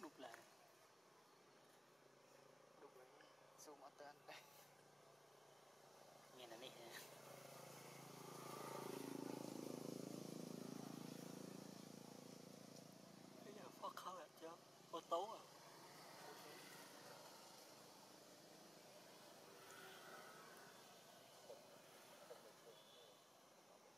nuclear.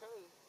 Curry.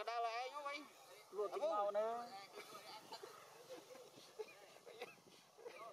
កដាលឯងវិញលក់ទឹកមកណា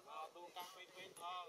មកទូកាំពេញពេញផង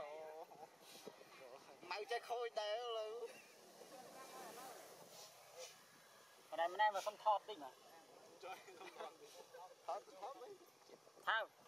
អូមកចេះខូចដែរលឺបណ្ដៃម្នាក់មកសុំថតតិចមកចុះថតថតថតថតថត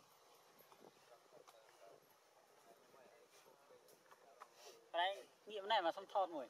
này nghiệm này mà xong thọt mùi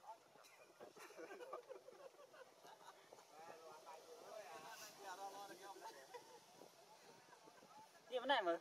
nghiệm này mà.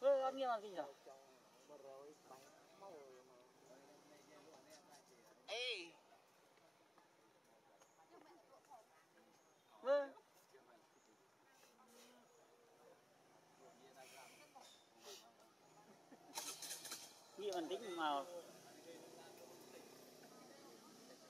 Ơ ăn nghiệm làm gì rồi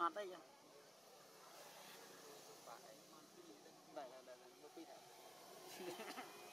mặt đây chưa Đây là đây là một tí này Đồ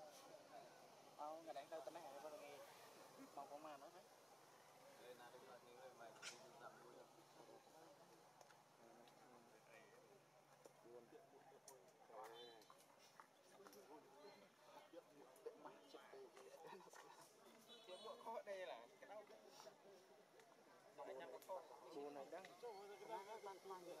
Thank.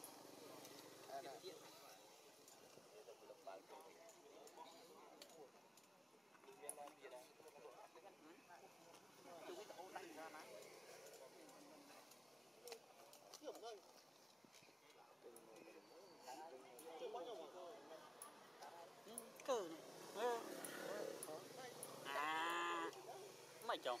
Mày chồng.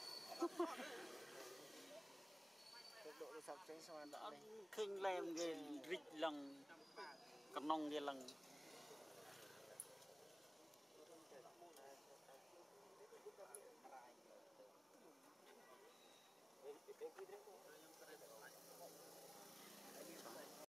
Tốc khinh lem ghê rịch lần còn nong ghê lần